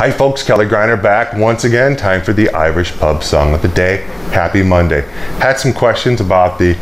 Hi folks, Kelly Griner back once again. Time for the Irish Pub Song of the Day. Happy Monday. Had some questions about the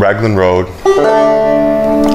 Raglan Road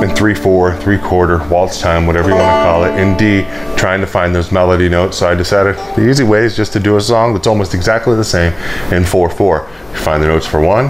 in 3-4, 3 quarter, waltz time, whatever you want to call it, in D, trying to find those melody notes. So I decided the easy way is just to do a song that's almost exactly the same in 4-4. You find the notes for one,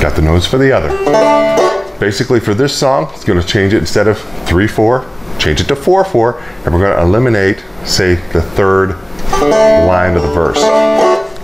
got the notes for the other. Basically for this song, it's going to change it instead of 3-4, change it to 4-4, and we're going to eliminate, say, the third line of the verse.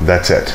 That's it.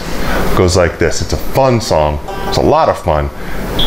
Goes like this. It's a fun song. It's a lot of fun.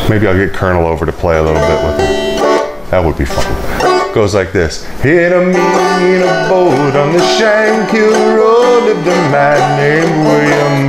Maybe I'll get Colonel over to play a little bit with it. That would be fun. Goes like this. Hit a mean boat on the Shankill Road lived a man named William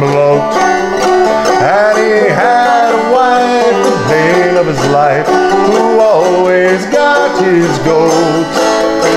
goats.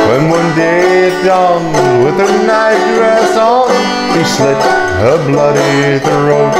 When one day it dawned with her night dress on, he slit her bloody throat.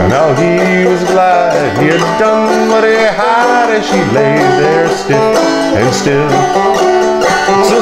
And now he was glad he had done what he had as she lay there stiff and still.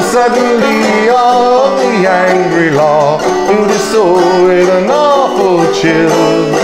So suddenly all the angry law his soul with an awful chill.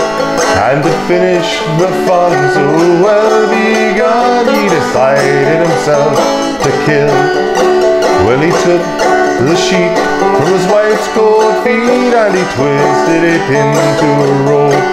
And to finish the fun so well begun, he decided himself to kill. Well, he took the sheet from his wife's cold feet and he twisted it into a rope.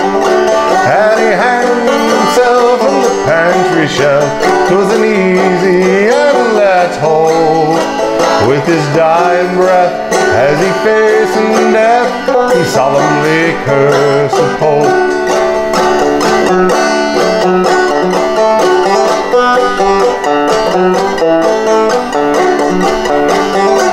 And he hanged himself from the pantry shelf. Twas an easy and that's hope. With his dying breath, as he faced death, he solemnly cursed the Pope.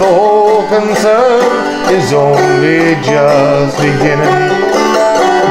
The whole concern is only just beginning.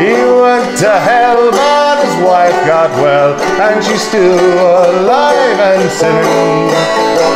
He went to hell, but his wife got well, and she's still alive and sinning.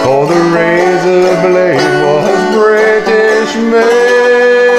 For the razor blade was British made,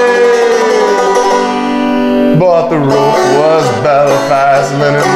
but the rope was Belfast linen.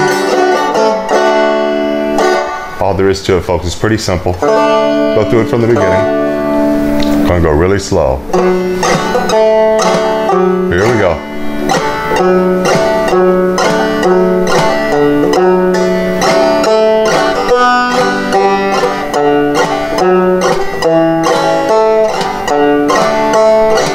All there is to it, folks, is pretty simple. Go through it from the beginning. Gonna go really slow. Here we go.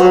Do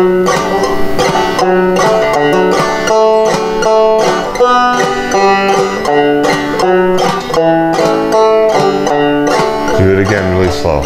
it again really slow.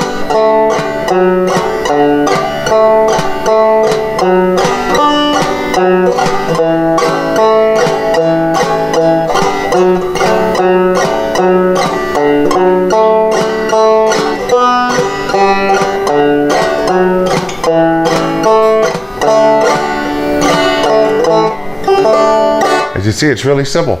you see, it's really simple.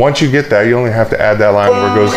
Once you get that, you only have to add that line where it goes.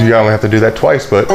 You only have to do that twice, but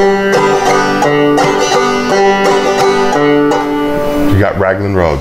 you got Raglan Road.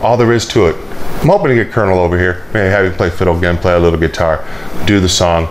All there is to it. I'm hoping to get Colonel over here. Maybe have him play fiddle again, play a little guitar, do the song.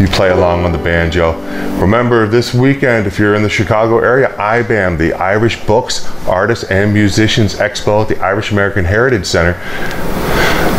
You play along on the banjo. Remember this weekend, if you're in the Chicago area, IBAM, the Irish Books, Artists and Musicians Expo at the Irish American Heritage Center.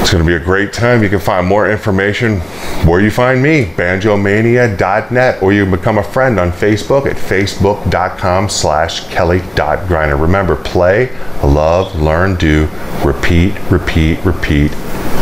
It's going to be a great time. You can find more information where you find me, banjomania.net, or you can become a friend on Facebook at facebook.com slash kelly.griner. Remember, play, love, learn, do, repeat, repeat, repeat.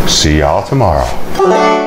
See y'all tomorrow.